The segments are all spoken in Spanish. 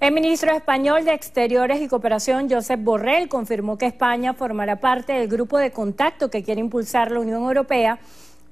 El ministro español de Exteriores y Cooperación, Josep Borrell, confirmó que España formará parte del grupo de contacto que quiere impulsar la Unión Europea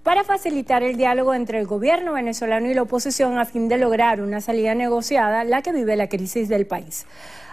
para facilitar el diálogo entre el gobierno venezolano y la oposición a fin de lograr una salida negociada la que vive la crisis del país.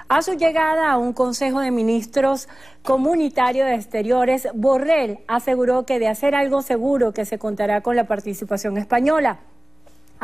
A su llegada a un Consejo de Ministros Comunitario de Exteriores, Borrell aseguró que de hacer algo seguro que se contará con la participación española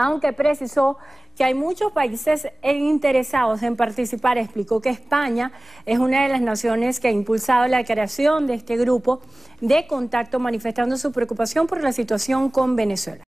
aunque precisó que hay muchos países interesados en participar. Explicó que España es una de las naciones que ha impulsado la creación de este grupo de contacto, manifestando su preocupación por la situación con Venezuela.